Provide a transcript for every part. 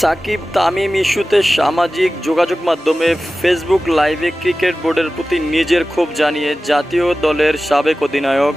সাকিব, তামিম ইস্যুতে সামাজিক যোগাযোগ মাধ্যমে ফেসবুক লাইভে ক্রিকেট বোর্ডের প্রতি নিজের ক্ষোভ জানিয়ে জাতীয় দলের সাবেক অধিনায়ক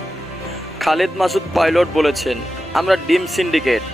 খালেদ মাসুদ পাইলট বলেছেন, আমরা ডিম সিন্ডিকেট,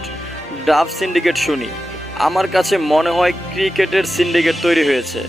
ডাব সিন্ডিকেট শুনি। আমার কাছে মনে হয় ক্রিকেটের সিন্ডিকেট তৈরি হয়েছে।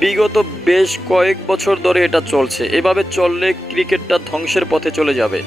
বিগত বেশ কয়েক বছর ধরে এটা চলছে। এভাবে চললে ক্রিকেটটা ধ্বংসের পথে চলে যাবে।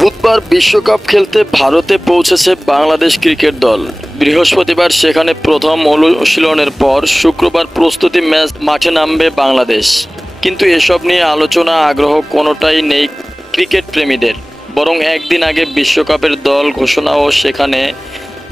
বুধবার বিশ্বকাপ খেলতে ভারতে পৌঁছেছে বাংলাদেশ ক্রিকেট দল। বৃহস্পতিবার সেখানে প্রথম অনুশীলনের পর শুক্রবার প্রস্তুতি ম্যাচ মাঠে নামবে বাংলাদেশ। কিন্তু এসব নিয়ে আলোচনা আগ্রহ কোনোটাই নেই ক্রিকেট প্রেমীদের। বরং একদিন আগে বিশ্বকাপের দল ঘোষণা ও সেখানে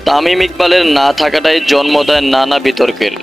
তামিম ইকবালের না থাকাটাই জন্ম দেয় নানা বিতর্কের।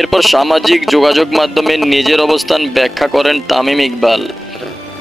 এরপর সামাজিক যোগাযোগ মাধ্যমে নিজের অবস্থান ব্যাখ্যা করেন তামিম ইকবাল।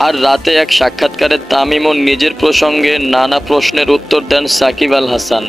আর রাতে এক সাক্ষাৎকারে তামিম ও নিজের প্রসঙ্গে নানা প্রশ্নের উত্তর দেন সাকিব আল হাসান।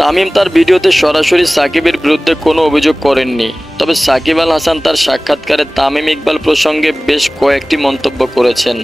তামিম তার ভিডিওতে সরাসরি সাকিবের বিরুদ্ধে কোনো অভিযোগ করেননি। তবে সাকিব আল হাসান তার সাক্ষাৎকারে তামিম ইকবাল প্রসঙ্গে বেশ কয়েকটি মন্তব্য করেছেন।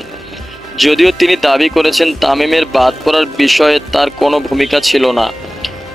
যদিও তিনি দাবি করেছেন তামিমের বাদ পড়ার বিষয়ে তার কোনো ভূমিকা ছিল না।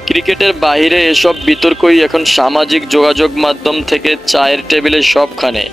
ক্রিকেটের বাইরে এসব বিতর্কই এখন সামাজিক যোগাযোগ মাধ্যম থেকে চায়ের টেবিলে সবখানে।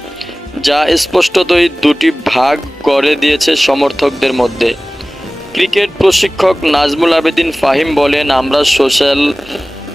যা স্পষ্টতই দুটি ভাগ করে দিয়েছে সমর্থকদের মধ্যে। ক্রিকেট প্রশিক্ষক নাজমুল আবেদিন ফাহিম বলেন, আমরা সোশ্যাল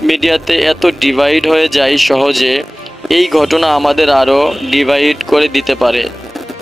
মিডিয়াতে এত ডিভাইড হয়ে যাই সহজে, এই ঘটনা আমাদের আরও ডিভাইড করে দিতে পারে।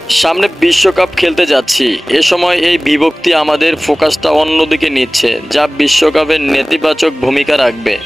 সামনে বিশ্বকাপ খেলতে যাচ্ছি। এ সময় এই বিভক্তি আমাদের ফোকাসটা অন্যদিকে নিচ্ছে, যা বিশ্বকাপের নেতিবাচক ভূমিকা রাখবে।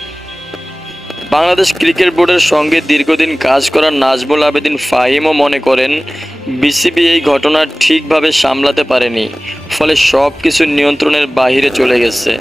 বাংলাদেশ ক্রিকেট বোর্ডের সঙ্গে দীর্ঘদিন কাজ করা নাজমুল আবেদিন ফাহিমও মনে করেন, বিসিবি এই ঘটনা ঠিকভাবে সামলাতে পারেনি, ফলে সব কিছু নিয়ন্ত্রণের বাহিরে চলে গেছে।